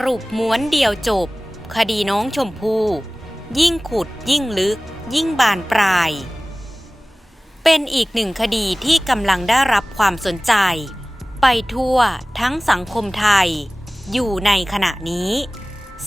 สรุปม้วนเดียวจบ คดีน้องชมพู่ ยิ่งขุดยิ่งลึก ยิ่งบานปลาย เป็นอีกหนึ่งคดีที่กำลังได้รับความสนใจ ไปทั่วทั้งสังคมไทย อยู่ในขณะนี้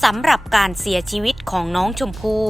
สำหรับการเสียชีวิตของน้องชมพู่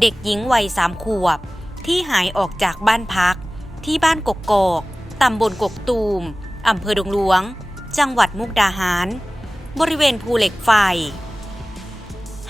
เด็กหญิงวัยสามขวบ ที่หายออกจากบ้านพัก ที่บ้านกกอกตำบลกกตูมอำเภอดงหลวง จังหวัดมุกดาหาร บริเวณภูเหล็กไฟ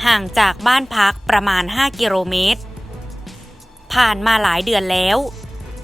ห่างจากบ้านพักประมาณ 5 กิโลเมตร ผ่านมาหลายเดือนแล้ว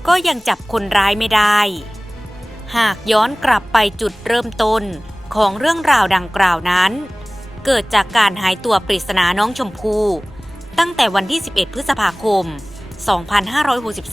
ก็ยังจับคนร้ายไม่ได้ หากย้อนกลับไปจุดเริ่มต้นของเรื่องราวดังกล่าวนั้น เกิดจากการหายตัวปริศนาน้องชมพู่ตั้งแต่วันที่ 11 พฤษภาคม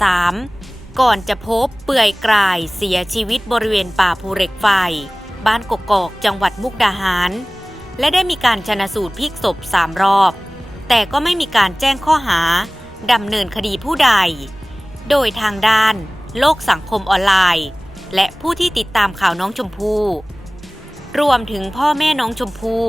2563 ก่อนจะพบเปื่อยกลายเสียชีวิตบริเวณป่าภูเหล็กไฟ บ้านกกอกจังหวัดมุกดาหาร และได้มีการชนะสูตรพลิกศพสามรอบ แต่ก็ไม่มีการแจ้งข้อหาดำเนินคดีผู้ใด โดยทางด้าน โลกสังคมออนไลน์ และผู้ที่ติดตามข่าวน้องชมพู่รวมถึงพ่อแม่น้องชมพู่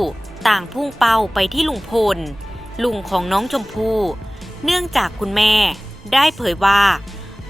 ต่างพุ่งเป้าไปที่ลุงพล ลุงของน้องชมพู่เนื่องจากคุณแม่ได้เผยว่า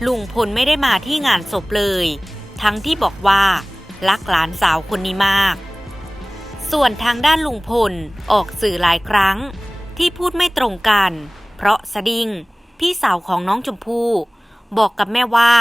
ลุงพลไม่ได้มาที่งานศพเลย ทั้งที่บอกว่า รักหลานสาวคนนี้มาก ส่วนทางด้านลุงพลออกสื่อหลายครั้ง ที่พูดไม่ตรงกัน เพราะสดิ้งพี่สาวของน้องชมพู่บอกกับแม่ว่า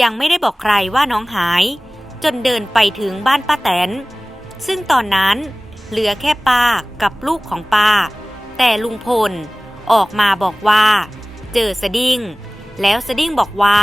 ยังไม่ได้บอกใครว่าน้องหาย จนเดินไปถึงบ้านป้าแตน ซึ่งตอนนั้นเหลือแค่ป้ากับลูกของป้า แต่ลุงพลออกมาบอกว่า เจอสดิ้ง แล้วสดิ้งบอกว่า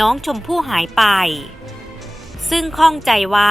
น้องชมพู่หายไป ซึ่งข้องใจว่า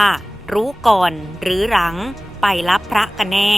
รู้ก่อนหรือหลังไปรับพระกันแน่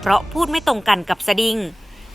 เพราะพูดไม่ตรงกันกับสดิ้ง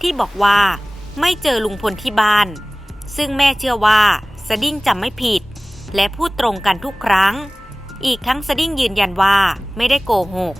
ที่บอกว่าไม่เจอลุงพลที่บ้าน ซึ่งแม่เชื่อว่าสดิ้งจำไม่ผิด และพูดตรงกันทุกครั้ง อีกทั้งสดิ้งยืนยันว่าไม่ได้โกหก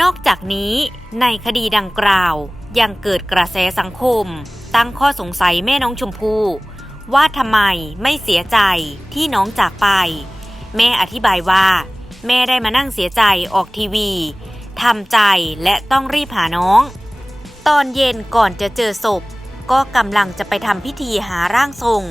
นอกจากนี้ในคดีดังกล่าว ยังเกิดกระแสสังคม ตั้งข้อสงสัยแม่น้องชมพู่ว่าทำไมไม่เสียใจที่น้องจากไป แม่อธิบายว่า แม่ได้มานั่งเสียใจออกทีวีทำใจและต้องรีบหาน้อง ตอนเย็นก่อนจะเจอศพ ก็กำลังจะไปทำพิธีหาร่างทรง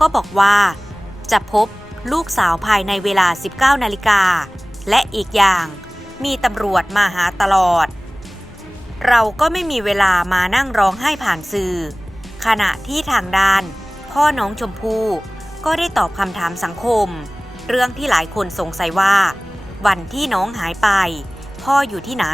ก็บอกว่า จะพบลูกสาวภายในเวลา 19 นาฬิกา และอีกอย่างมีตำรวจมาหาตลอด เราก็ไม่มีเวลามานั่งร้องไห้ผ่านสื่อ ขณะที่ทางด้าน พ่อน้องชมพู่ก็ได้ตอบคำถามสังคม เรื่องที่หลายคนสงสัยว่า วันที่น้องหายไป พ่ออยู่ที่ไหน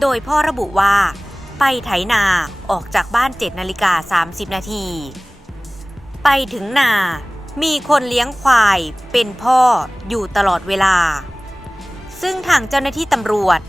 โดยพ่อระบุว่า ไปไถนาออกจากบ้าน7นาฬิกา30 นาที ไปถึงนา มีคนเลี้ยงควายเป็นพ่ออยู่ตลอดเวลา ซึ่งทางเจ้าหน้าที่ตำรวจ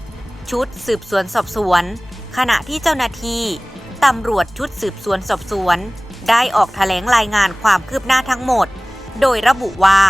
ชุดสืบสวนสอบสวน ขณะที่เจ้าหน้าที่ตำรวจชุดสืบสวนสอบสวน ได้ออกแถลงรายงานความคืบหน้าทั้งหมด โดยระบุว่า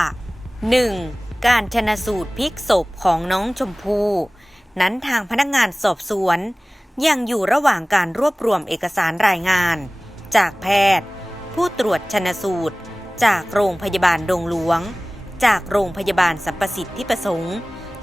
1. การชนะสูตรพลิกศพของน้องชมพู่นั้นทางพนักงานสอบสวน ยังอยู่ระหว่างการรวบรวมเอกสารรายงาน จากแพทย์ ผู้ตรวจชนะสูตร จากโรงพยาบาลดงหลวง จากโรงพยาบาลสัมปสิทธิประสงค์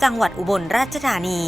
จังหวัดอุบลราชธานี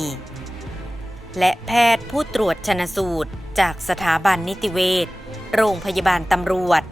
และแพทย์ผู้ตรวจชนะสูตร จากสถาบันนิติเวชโรงพยาบาลตำรวจ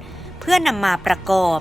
เพื่อนำมาประกอบ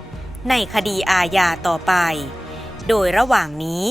ในคดีอาญาต่อไป โดยระหว่างนี้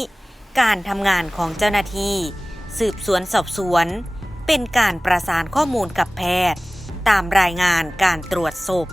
การทำงานของเจ้าหน้าที่ สืบสวนสอบสวน เป็นการประสานข้อมูลกับแพทย์ ตามรายงานการตรวจศพ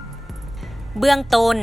เบื้องต้น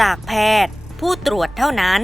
จากแพทย์ ผู้ตรวจเท่านั้น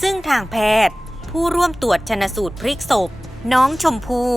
ซึ่งทางแพทย์ ผู้ร่วมตรวจชนสูตรพลิกศพ น้องชมพู่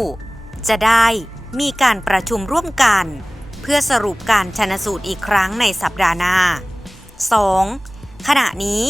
จะได้มีการประชุมร่วมกัน เพื่อสรุปการชนสูตรอีกครั้งในสัปดาห์หน้า 2. ขณะนี้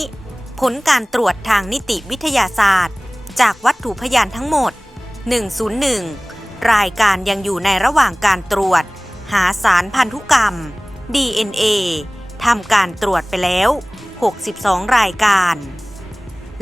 ผลการตรวจทางนิติวิทยาศาสตร์ จากวัตถุพยานทั้งหมด 101 รายการยังอยู่ในระหว่างการตรวจ หาสารพันธุกรรม DNA ทำการตรวจไปแล้ว 62 รายการ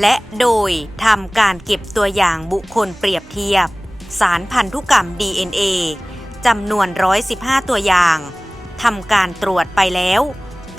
และโดยทำการเก็บตัวอย่างบุคคลเปรียบเทียบ สารพันธุกรรม DNA จำนวน 115 ตัวอย่างทำการตรวจไปแล้ว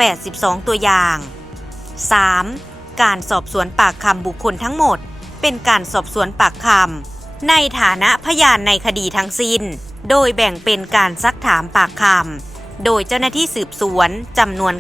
82 ตัวอย่าง 3. การสอบสวนปากคำบุคคลทั้งหมด เป็นการสอบสวนปากคำในฐานะพยานในคดีทั้งสิ้น โดยแบ่งเป็นการซักถามปากคำโดยเจ้าหน้าที่สืบสวนจำนวน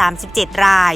937 ราย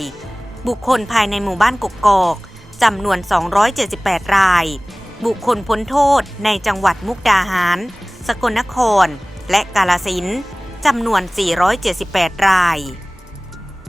บุคคลภายในหมู่บ้านกกอกจำนวน 278 ราย บุคคลพ้นโทษในจังหวัดมุกดาหาร สกลนคร และกาลสินจำนวน 478 ราย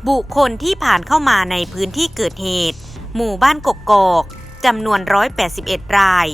บุคคลที่ผ่านเข้ามาในพื้นที่เกิดเหตุ หมู่บ้านกกอกจำนวน 181 ราย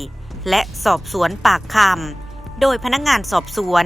และสอบสวนปากคำโดยพนักงานสอบสวน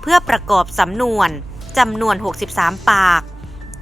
เพื่อประกอบสำนวนจำนวน 63 ปาก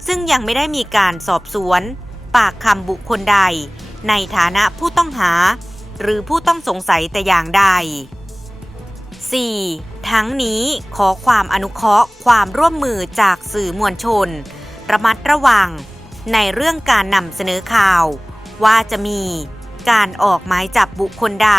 ซึ่งยังไม่ได้มีการสอบสวน ปากคำบุคคลใด ในฐานะผู้ต้องหา หรือผู้ต้องสงสัยแต่อย่างใด 4. ทั้งนี้ขอความอนุเคราะห์ความร่วมมือจากสื่อมวลชน ระมัดระวัง ในเรื่องการนำเสนอข่าว ว่าจะมีการออกหมายจับบุคคลใด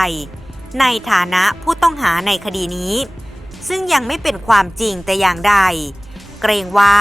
ในฐานะผู้ต้องหาในคดีนี้ ซึ่งยังไม่เป็นความจริงแต่อย่างใด เกรงว่า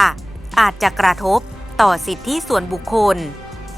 อาจจะกระทบต่อสิทธิส่วนบุคคล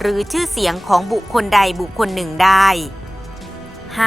หรือชื่อเสียงของบุคคลใดบุคคลหนึ่งได้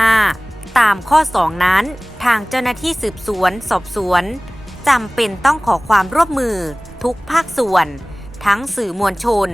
5. ตามข้อ 2 นั้น ทางเจ้าหน้าที่สืบสวน สอบสวนจำเป็นต้องขอความร่วมมือทุกภาคส่วน ทั้งสื่อมวลชน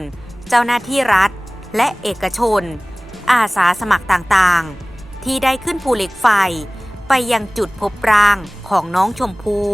เจ้าหน้าที่รัฐ และเอกชน อาสาสมัครต่างๆ ที่ได้ขึ้นภูเหล็กไฟ ไปยังจุดพบร่างของน้องชมพู่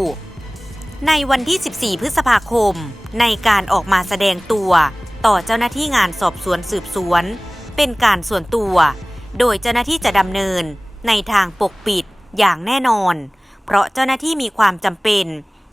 ในวันที่ 14 พฤษภาคม ในการออกมาแสดงตัวต่อเจ้าหน้าที่งานสอบสวนสืบสวน เป็นการส่วนตัว โดยเจ้าหน้าที่จะดำเนินในทางปกปิดอย่างแน่นอน เพราะเจ้าหน้าที่มีความจำเป็น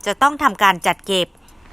จะต้องทำการจัดเก็บ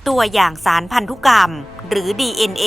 ตัวอย่างสารพันธุกรรม หรือ DNA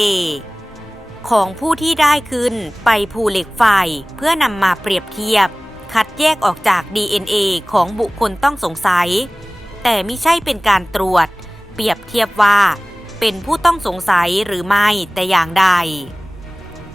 ของผู้ที่ได้ขึ้นไปภูเหล็กไฟเพื่อนำมาเปรียบเทียบ คัดแยกออกจาก DNA ของบุคคลต้องสงสัย แต่ไม่ใช่เป็นการตรวจ เปรียบเทียบว่า เป็นผู้ต้องสงสัยหรือไม่แต่อย่างใด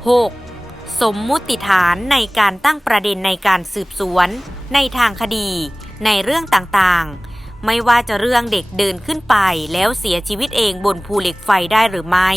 6. สมมุติฐานในการตั้งประเด็นในการสืบสวน ในทางคดี ในเรื่องต่างๆ ไม่ว่าจะเรื่องเด็กเดินขึ้นไปแล้วเสียชีวิตเองบนภูเหล็กไฟได้หรือไม่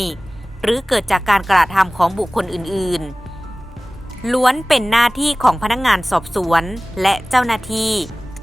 หรือเกิดจากการกระทำของบุคคลอื่นๆ ล้วนเป็นหน้าที่ของพนักงงานสอบสวนและเจ้าหน้าที่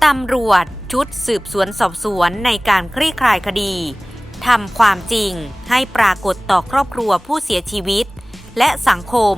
ตำรวจชุดสืบสวนสอบสวนในการคลี่คลายคดีทำความจริงให้ปรากฏต่อครอบครัวผู้เสียชีวิต และสังคม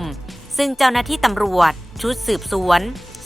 ซึ่งเจ้าหน้าที่ตำรวจชุดสืบสวน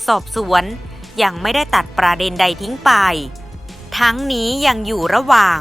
สอบสวน ยังไม่ได้ตัดประเด็นใดทิ้งไป ทั้งนี้ยังอยู่ระหว่าง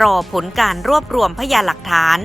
รอผลการรวบรวมพยานหลักฐาน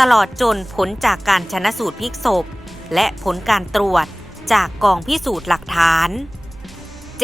ตลอดจนผลจากการชนะสูตรพลิกศพ และผลการตรวจจากกองพิสูจน์หลักฐาน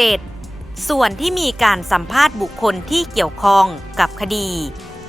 7. ส่วนที่มีการสัมภาษณ์บุคคลที่เกี่ยวข้องกับคดี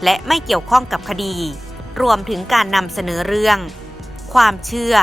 และไม่เกี่ยวข้องกับคดี รวมถึงการนำเสนอเรื่อง ความเชื่อ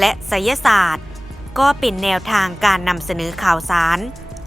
และไสยศาสตร์ ก็เป็นแนวทางการนำเสนอข่าวสาร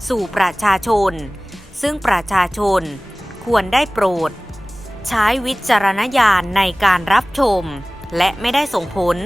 สู่ประชาชน ซึ่งประชาชน ควรได้โปรด ใช้วิจารณญาณในการรับชม และไม่ได้ส่งผล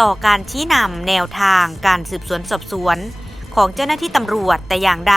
ต่อการชี้นำแนวทางการสืบสวนสอบสวน ของเจ้าหน้าที่ตำรวจแต่อย่างใด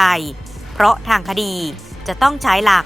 เพราะทางคดีจะต้องใช้หลัก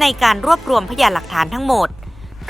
ในการรวบรวมพยานหลักฐานทั้งหมด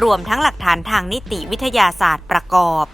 รวมทั้งหลักฐานทางนิติวิทยาศาสตร์ประกอบ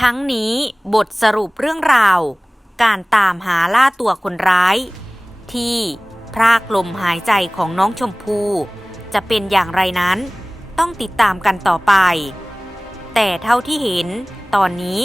ทั้งนี้บทสรุปเรื่องราว การตามหาล่าตัวคนร้าย ที่ พรากลมหายใจของน้องชมพู่ จะเป็นอย่างไรนั้น ต้องติดตามกันต่อไป แต่เท่าที่เห็นตอนนี้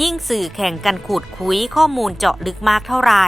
ยิ่งสื่อแข่งกันขุดคุยข้อมูลเจาะลึกมากเท่าไหร่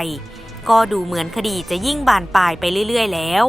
ก็ดูเหมือนคดีจะยิ่งบานปลายไปเรื่อย ๆ แล้ว